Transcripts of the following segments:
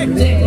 Jadi?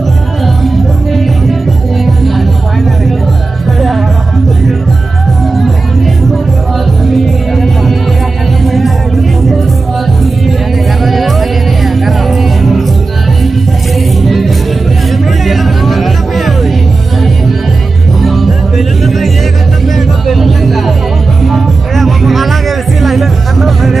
¡Vale!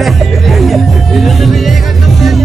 ¡Y yo te voy a llegar a cantar!